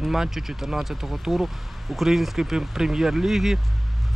день матчу 14-го туру Української прем'єр-ліги.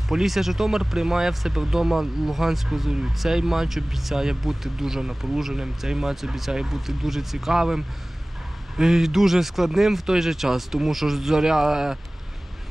Полісся Житомир приймає в себе вдома Луганську зорю. Цей матч обіцяє бути дуже напруженим, цей матч обіцяє бути дуже цікавим і дуже складним в той же час, тому що зоря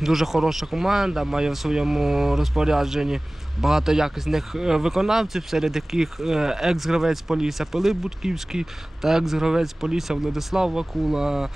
дуже хороша команда, має в своєму розпорядженні багато якісних е, виконавців, серед яких е, екс-гравець Полісся Пилип Будківський та екс-гравець Полісся Владислав Вакула.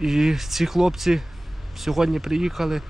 І ці хлопці сьогодні приїхали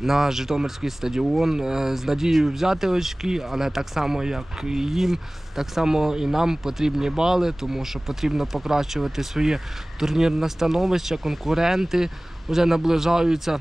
на Житомирський стадіон е, з надією взяти очки, але так само, як і їм, так само і нам потрібні бали, тому що потрібно покращувати своє турнірне становище, конкуренти вже наближаються.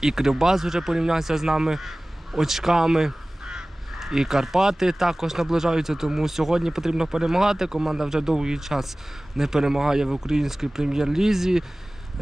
І Кривбас вже порівнявся з нами очками. І Карпати також наближаються, тому сьогодні потрібно перемагати. Команда вже довгий час не перемагає в українській прем'єр-лізі.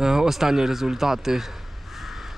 Е, Останні результати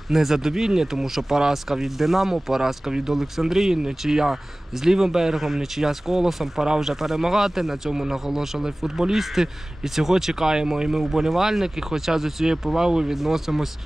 незадовільні, тому що поразка від Динамо, поразка від Олександрії, нічия з Лівим берегом, нічия з колосом. Пора вже перемагати. На цьому наголошували футболісти. І цього чекаємо і ми вболівальники, хоча з усією повагою відносимось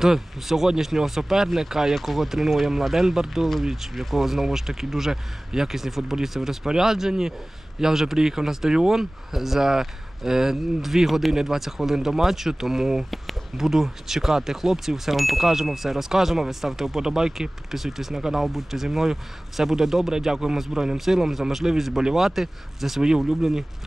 до сьогоднішнього суперника, якого тренує Младен Бартулович, в якого знову ж таки дуже якісні футболісти в розпорядженні. Я вже приїхав на стадіон за е, 2 години 20 хвилин до матчу, тому буду чекати хлопців, все вам покажемо, все розкажемо. Ви ставте вподобайки, підписуйтесь на канал, будьте зі мною. Все буде добре. Дякуємо Збройним силам за можливість болівати за свої улюблені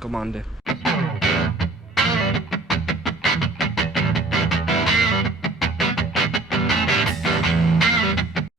команди.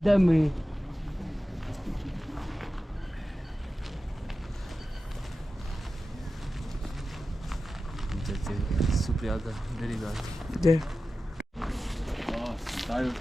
Де ми? Супряга, де ребята? Де?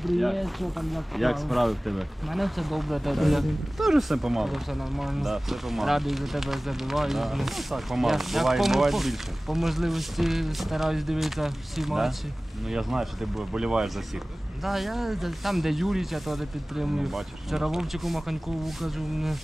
Привіт, що там як як справи? в тебе? У мене все добре, тебе як Теж все помалу. все нормально. Да, все помалу. Радий за тебе забиваю. Да. Ну, так, помалу. Я- Буває, як по- буває по- більше. По можливості стараюсь дивитися всі матчі. Ну я знаю, що ти боліваєш за всіх. Да, я де- там, де Юріч, я теж підтримую. Ну, бачиш. Вчора Вовчику Маханькову кажу, ну,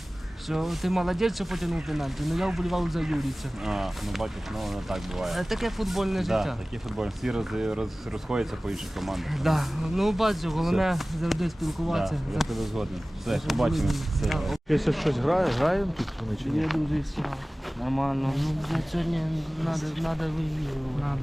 що ти молодець, що потягнув пенальті. Ну я вболівав за Юріча. А, ну бачиш, ну воно так буває. Це таке футбольне Да, життя. такі футбольні. Всі роз, роз, розходяться по інших командах. Да. Ну бачу, головне завжди спілкуватися. Да, я тебе згоден. Все, побачимо. Все. Якщо щось грає, граємо тут вони чи ні? Я дуже сильно. Нормально. Ну, блядь, сьогодні надо, надо виігрувати. Надо.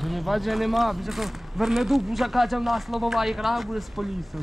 Сьогодні бачу, нема. Вже ко- Вернедуб вже каже, в нас лобова ігра буде з полісом.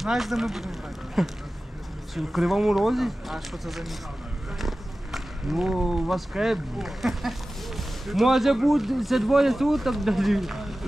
Знаєш, де ми будемо грати? Що, в Кривому Розі? А що це за місце? Ну, важке. Може бути, це двоє суток далі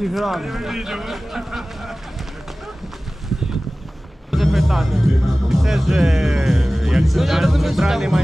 іграли. Запитання. Це ж е, як Ну, я розумію, що центральний там-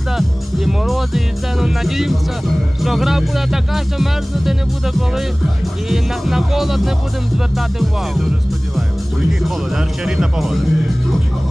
погода, і морози, і все. Ну, надіємося, що гра буде така, що мерзнути не буде коли, і на, на холод не будемо звертати увагу. Дуже сподіваємося. Який холод, зараз чарівна погода.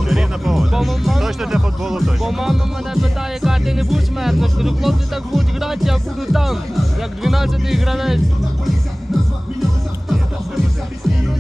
Чарівна погода. Бо Точно для футболу Бо мама мене питає, яка ти не будеш мерзнути. Кажу, хлопці так будуть грати, я буду там, як 12-й гравець.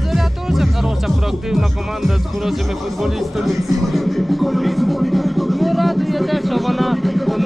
Зоря теж хороша, проактивна команда з хорошими футболістами. Радує те, що вона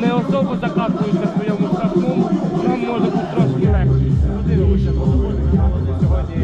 не особо закатується в своєму штрафному, нам може бути трошки легше. Подивимося, сьогодні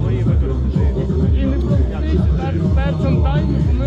свої використати. І не в першому таймі, ми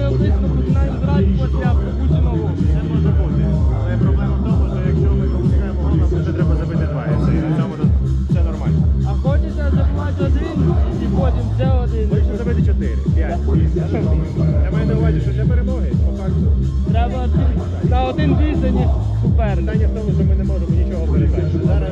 питання в тому, що ми не можемо нічого передати. Зараз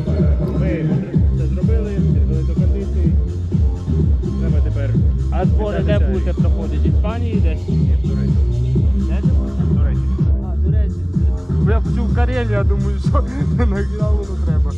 ми це зробили, підвели до кондиції. Треба тепер А збори де будете проходити? Іспанії десь? Ні, в Туреччині. Де? В Туреччині. А, до речі. Я почув Карелі, я думаю, що на не треба.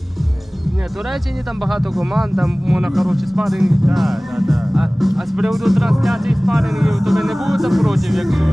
Ні, Туреччині там багато команд, там можна хороші спаринги. Так, так, так. А, а з приводу трансляції спарингів, то ви не будете проти, якщо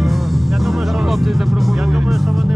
Я думаю, що хлопці я думаю, що вони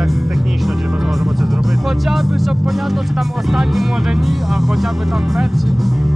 як технічно, чи ми зможемо це зробити. Хоча б, щоб понятно, що там останні може ні, а хоча б там перші.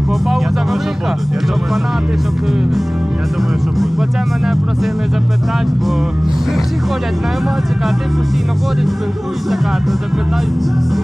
бо пауза думаю, що велика, будуть. Я щоб думаю, що фанати, щоб дивилися. Я думаю, що буде. Бо це мене просили запитати, бо всі ходять на емоції, а ти постійно ходиш, спілкуєшся, каже, запитай.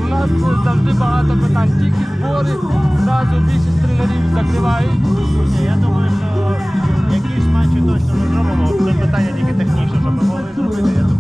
У нас тут завжди багато питань, тільки збори, зразу більшість тренерів закривають. Ні, Я думаю, що якісь матчі точно ми зробимо. Це питання тільки технічне, щоб ми могли зробити. Я думаю,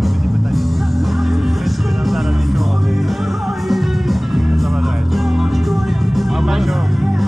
А,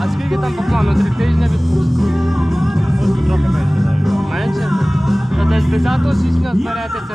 а скільки там по плану? Три тижні відпустку? Трохи менше навіть. Менше? То десь 10 січня зберетеся.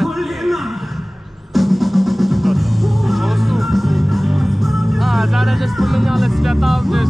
Шосту. А, зараз же ж поміняли свята, вже ж,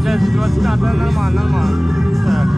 вже ж 25, нормально, нормально. Так,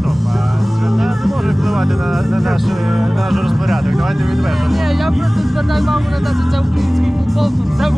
стоп. А свята не може впливати на, на, наш, е, на наш розпорядок. Давайте відверто. Ні, я просто звертаю увагу на те, що це український футбол, тут все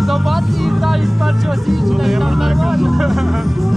бути. Водобатки грають 1 січня, я там про те кажу. нормально.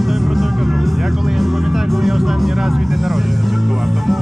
То я про це кажу. Я коли я пам'ятаю, коли я останній раз від день народження святкував, тому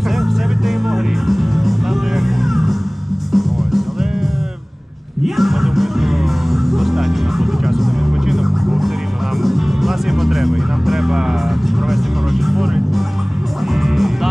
все, все віддаємо грі. Там же як. Ось, але я думаю, що достатньо нам буде часу на відпочинок, бо все рівно нам у нас є потреби, і нам треба провести хороші збори.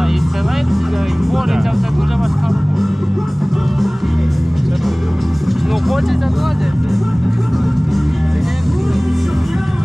І і селекція, і це все Хочеться теж.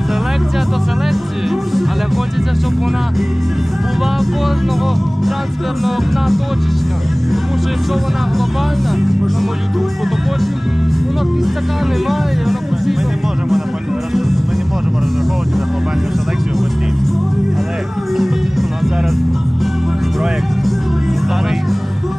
Селекція то селекція, але хочеться, щоб вона була кожного трансферного окна точечна. Тому що якщо вона глобальна, на мою думку, то потім воно підстака немає, і воно Ми не можемо на ми не можемо розраховувати на глобальну селекцію постійно. Але у нас зараз проєкт.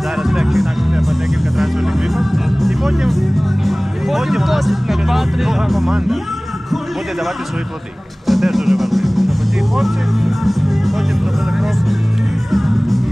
Зараз так чи інакше треба декілька трансферних вікон. І потім, потім точно друга- команда буде давати свої плоди. Це теж дуже важливо. Щоб ці хлопці потім зробили крок.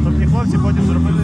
Щоб ті хлопці потім зробили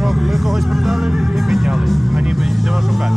крок. Ми когось продали, ми підняли, а ніби йдемо шукати.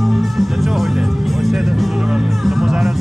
До цього йде. Ось це дуже важливо. Тому зараз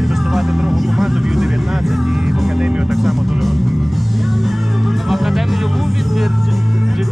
інвестувати другу команду в Ю-19 і в академію так само дуже важливо.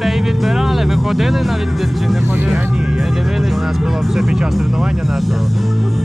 Дітей відбирали, ви ходили на відбір чи не ходили? Я ні, я не що у нас було все під час тренування нашого.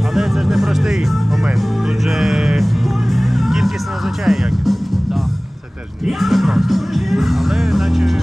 Але це ж не простий момент. Тут же кількість не означає якість. Так. Це теж не, просто. Але наче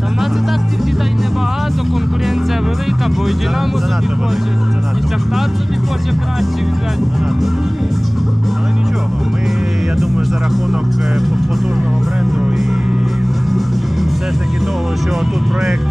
Та в нас і так тих дітей небагато, конкуренція велика, бо і Динамо занадто собі велика, хоче, занадто і Шахтар собі хоче краще взяти. занадто. Але нічого. Ми, я думаю, за рахунок е, потужного бренду і все ж таки того, що тут проект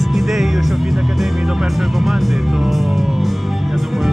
з ідеєю, щоб від академії до першої команди, то я думаю,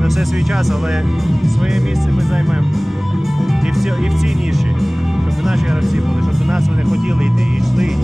на все свій час, але своє місце ми займемо і в, ці- і в цій ніші, щоб наші гравці були, щоб до нас вони хотіли йти, і йшли,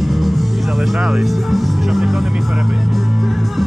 і залишались, і щоб ніхто не міг перебити.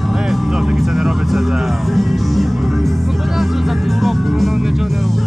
Але знову ж таки це не робиться за Ну, за півроку воно нічого не робить.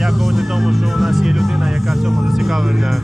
Дякувати тому, що у нас є людина, яка в цьому зацікавлена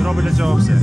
і робить для цього все.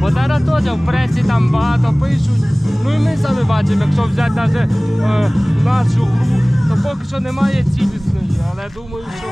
Бо зараз теж в пресі там багато пишуть. Ну і ми самі бачимо, якщо взяти навіть е, нашу гру, то поки що немає цілісної. Але думаю, що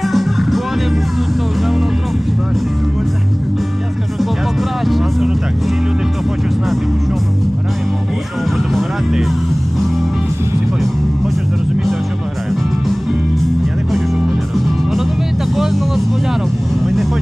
вони будуть, то вже воно трохи. Я скажу, я покраще. скажу так, ті люди, хто хочуть знати, у що ми граємо, у що ми будемо грати,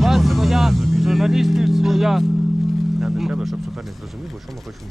Вас своя, журналістів своя. Нам не треба, щоб суперник розумів, що ми хочемо.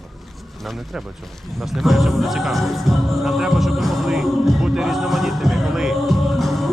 Нам не треба цього. Нас немає цього зацікавленості. Нам треба, щоб ми могли бути різноманітними, коли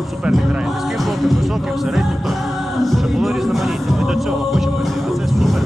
суперник грає низьким блоком, високим, середнім точно. Щоб було різноманіття. Ми до цього хочемо йти. А це супер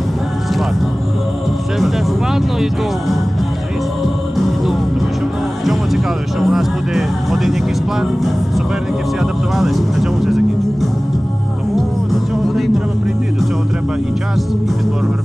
складно. Це, це складно і довго. Звісно. І довго. Тому що ну, в чому цікаво, що у нас буде один якийсь план, час, підбор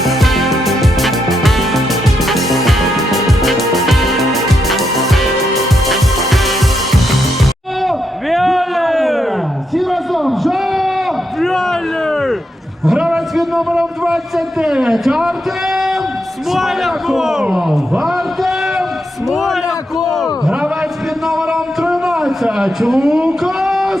29. Артем Смоляков! Артем Смоляков! Гравець під номером 13. Лукас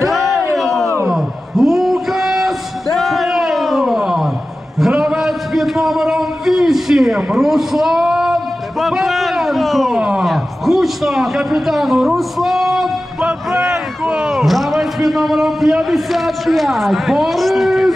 Тейлор! Лукас Тейлор! Гравець під номером 8. Руслан Бабенко! Гучно капітану Руслан Бабенко! Гравець під номером 55. Борис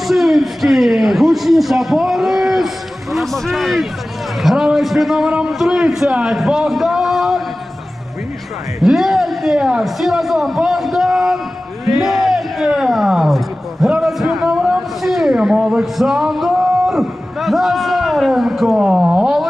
Крушинський! Гучніше Борис Крушинський! Гравець під номером 30. Богдан Лєднєв! Всі разом! Богдан Лєднєв! Гравець під номером 7. Олександр Назаренко! Олександр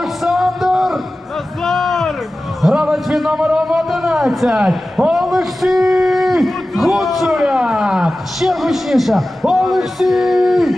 під номером 11. Олексій Гуцуляк! Ще гучніше! Олексій!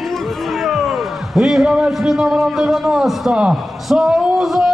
І гравець під номером 90. Саузо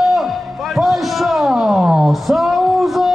Пайшов! Саузо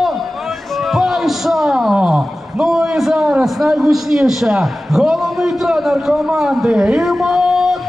Пайшов! Ну і зараз найгучніше. Головний тренер команди Імон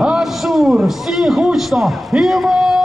Ашур. Всі гучно. Імон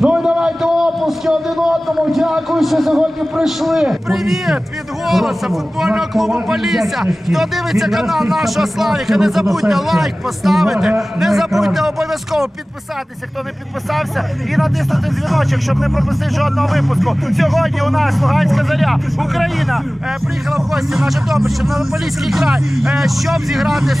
Ну і давайте оплески один одному. Дякую, що сьогодні прийшли. Привіт від голоса футбольного клубу Полісся. Хто дивиться канал нашого Славіка, не забудьте лайк поставити. Не забудьте обов'язково підписатися, хто не підписався, і натиснути дзвіночок, щоб не пропустити жодного випуску. Сьогодні у нас Луганська заря, Україна е, приїхала в гості на Житомирщину, на Поліський край, е, щоб зіграти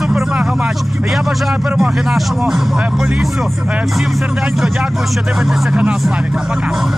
супер-мега матч. Я бажаю перемоги нашому е, Поліссю. Всім серденько дякую, що дивитеся канал Славіка. Пока.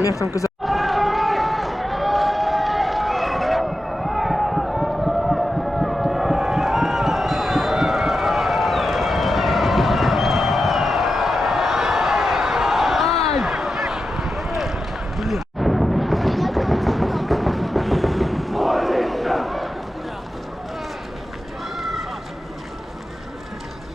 там, як там казав.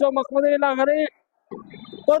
Сьома хвилина гри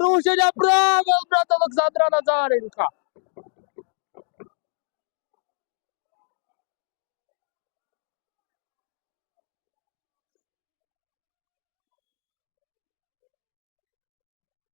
Порушення правил брат Олександра Назаренка.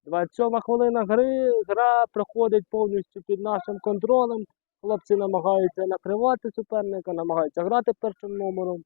Двадцять сьома хвилина гри, гра проходить повністю під нашим контролем. Хлопці намагаються накривати суперника, намагаються грати першим номером.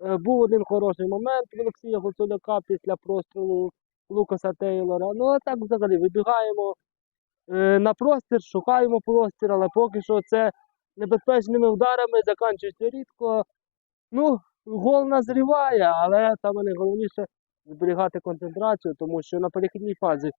Е, Був один хороший момент Олексія Гуцуляка після прострілу Лукаса Тейлора. Ну а так взагалі вибігаємо е, на простір, шукаємо простір, але поки що це небезпечними ударами закінчується рідко. Ну, гол назріває, але саме найголовніше зберігати концентрацію, тому що на перехідній фазі,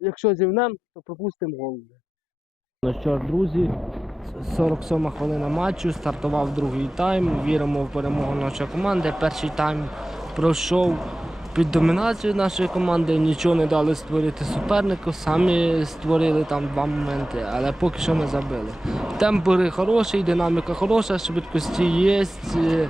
якщо зівнем, то пропустимо гол. Ну що ж, друзі, 47 хвилина матчу, стартував другий тайм. Віримо в перемогу нашої команди. Перший тайм пройшов під домінацією нашої команди, нічого не дали створити супернику, самі створили там два моменти, але поки що не забили. Темп гри хороший, динаміка хороша, швидкості є, е,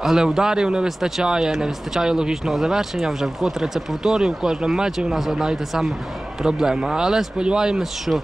але ударів не вистачає, не вистачає логічного завершення. Вже вкотре це повторюю, в кожному матчі у нас одна і та сама проблема. Але сподіваємось, що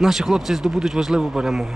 наші хлопці здобудуть важливу перемогу.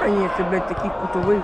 А ні, це, блядь, такий кутовий.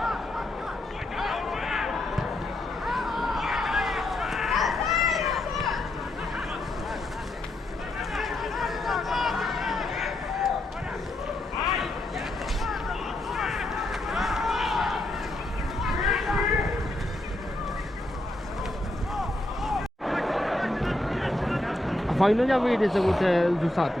Ай. А файно я вирізав оце з усати.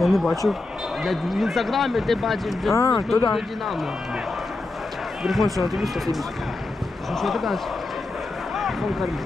Я не бачу. В інстаграмі ти бачиш, де А, то да. Динамо. Брехун, що на тобі що сидить. Що, що ти кажеш? Фон кармі.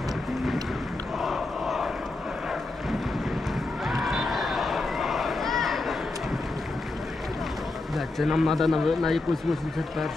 Блядь, це нам треба на, ви- на якусь 81-шу.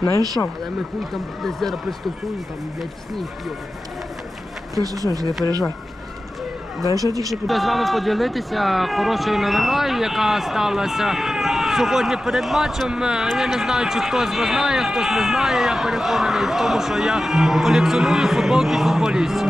Знаєш що? Але ми хуй там десь зараз пристосуємо, там, блядь, сніг його. Пристосуємося, не переживай. Що Хочу з вами поділитися хорошою новиною, яка сталася сьогодні перед матчем. Е, Я не знаю, чи хтось ви знає, хтось не знає. Я переконаний в тому, що я колекціоную футболки футболістів.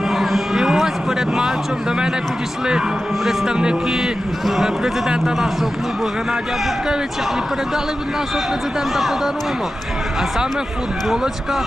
І ось перед матчем до мене підійшли представники е, президента нашого клубу Геннадія Буткевича і передали від нашого президента подарунок. А саме футболочка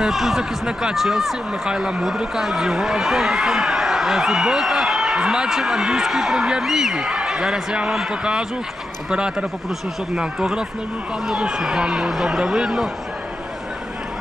е, півзахисника Челсі Михайла Мудрика з його автографом. Е, футболка з матчем англійської прем'єр-ліги. Зараз я вам покажу. Оператора попрошу, щоб на автограф навів камеру, щоб вам було добре видно.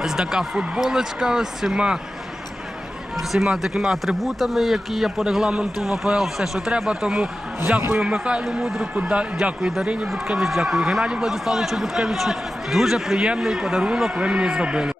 Ось така футболочка з всіма, всіма такими атрибутами, які є по регламенту в АПЛ, все, що треба. Тому дякую Михайлу Мудрику, дякую Дарині Буткевич, дякую Геннадію Владиславовичу Буткевичу. Дуже приємний подарунок ви мені зробили.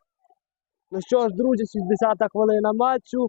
Ну що ж, друзі, 60-та хвилина матчу.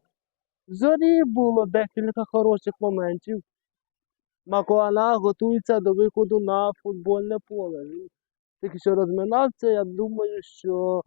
Зорі було декілька хороших моментів. Макуана готується до виходу на футбольне поле. Він тільки що розминався. Я думаю, що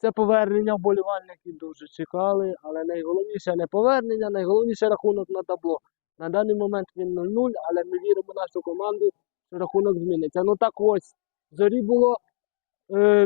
це повернення вболівальників дуже чекали, але найголовніше не повернення, найголовніше рахунок на табло. На даний момент він 0-0, але ми віримо в нашу команду, що рахунок зміниться. Ну так ось, зорі було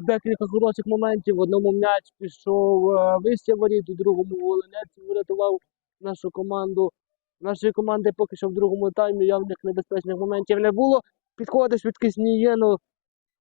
декілька хороших моментів. В одному м'яч пішов е, вище воріт, у другому Волинець врятував нашу команду. Нашої команди поки що в другому таймі явних небезпечних моментів не було. Підходи швидкісні є, ну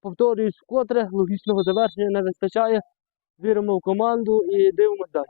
повторююсь вкотре, логічного завершення не вистачає. Віримо в команду і дивимося далі.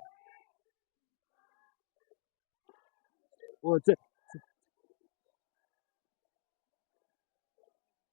О,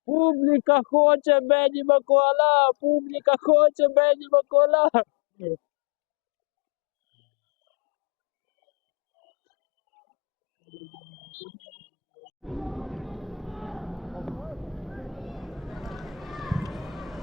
Публіка хоче Бені Макуала! Публіка хоче Бені Макуала!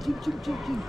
Чим, чим, чим, чим.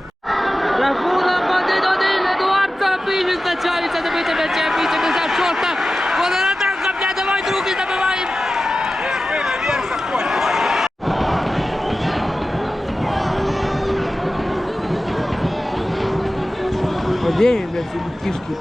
Рахунок 1-1, Едуард Сапіжин на чаві, це добити м'яча, 56-та, Він, блядь, ці кішки?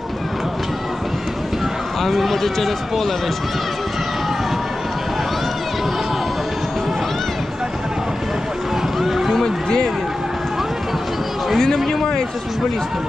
А він може через поле вийшов. Думаю, де він? Він не обнімає являється футболістом.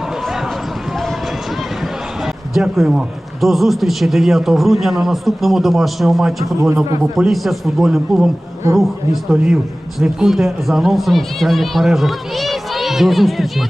Дякуємо. До зустрічі 9 грудня на наступному домашньому матчі футбольного клубу Полісся з футбольним клубом Рух місто Львів. Слідкуйте за анонсами в соціальних мережах. До зустрічі.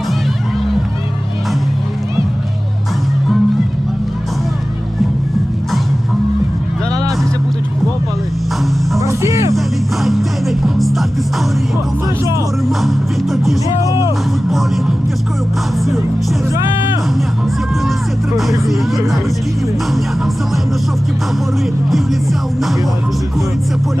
Старт історії. Команди створено Відтоді ж у футболі тяжкою працею. Через покоління з'явилися традиції, є навички і вміння. Зелено жовті прапори дивляться у небо. Шикується фронт,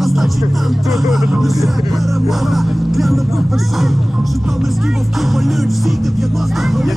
а значить нам треба Лише перемога для нових вершин Житомирські вовки полюють всі 90 хвилин.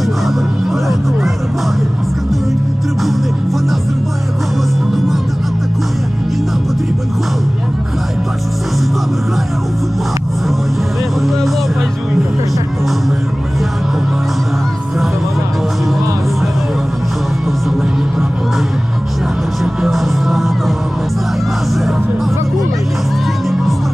Житомир, вперед до перемоги. Скандують трибуни, вона зриває голос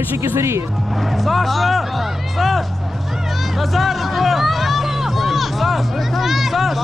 там болельщики зорі. Саша! Саш! Назаренко! Саш! Саш!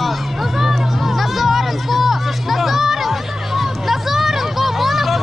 Назаренко! Назаренко! Назаренко! Монако!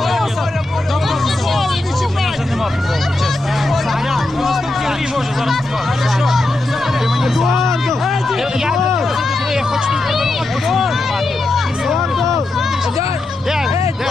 Де? Де?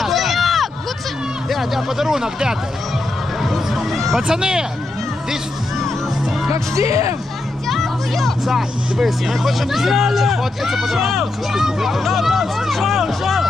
Де? Де подарунок? Де ти? Пацани! Ж Максим! Дякую! Сань, дивись, ми хочемо після фоткатися подарунок.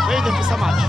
Вийдемо після матчу.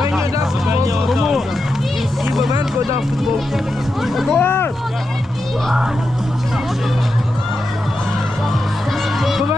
Мені дав футболку. Кому? І Бабенко дав футболку.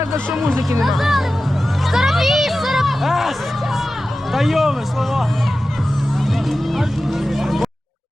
Поверно, що музики немає. Соробій! Соробій!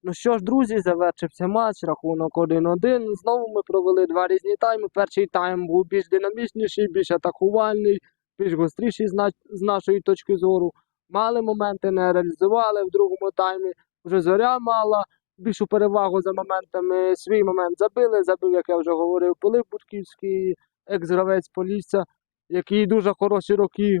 Ну що ж, друзі, завершився матч, рахунок 1-1. Знову ми провели два різні тайми. Перший тайм був більш динамічніший, більш атакувальний, більш гостріший з, нашої точки зору. Мали моменти, не реалізували. В другому таймі вже зоря мала більшу перевагу за моментами. Свій момент забили. Забив, як я вже говорив, Пилип Будківський, екс-гравець Полісся, який дуже хороші роки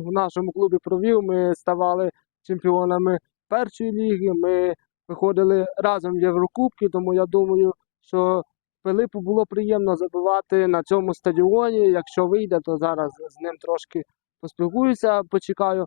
в нашому клубі провів. Ми ставали чемпіонами першої ліги. Ми виходили разом в Єврокубки, тому я думаю, що Пилипу було приємно забивати на цьому стадіоні. Якщо вийде, то зараз з ним трошки поспілкуюся, почекаю.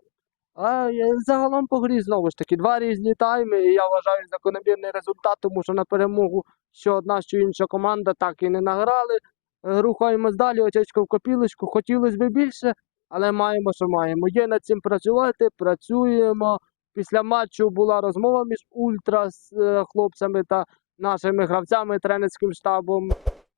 А загалом по грі знову ж таки два різні тайми. І я вважаю закономірний результат, тому що на перемогу що одна, що інша команда так і не награли. Е, Рухаємось далі, очечко в копілочку. Хотілося б більше, але маємо, що маємо. Є над цим працювати, працюємо. Після матчу була розмова між ультра з е, хлопцями та нашими гравцями, тренерським штабом.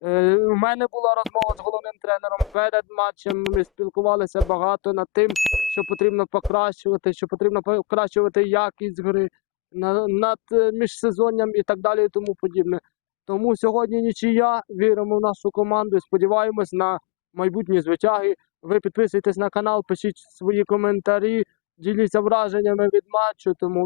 Е, У мене була розмова з головним тренером перед матчем. Ми спілкувалися багато над тим, що потрібно покращувати, що потрібно покращувати якість гри на- над міжсезонням і так далі, і тому подібне. Тому сьогодні нічия, віримо в нашу команду, і сподіваємось на майбутні звитяги. Ви підписуйтесь на канал, пишіть свої коментарі, діліться враженнями від матчу. Тому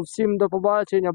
всім до побачення.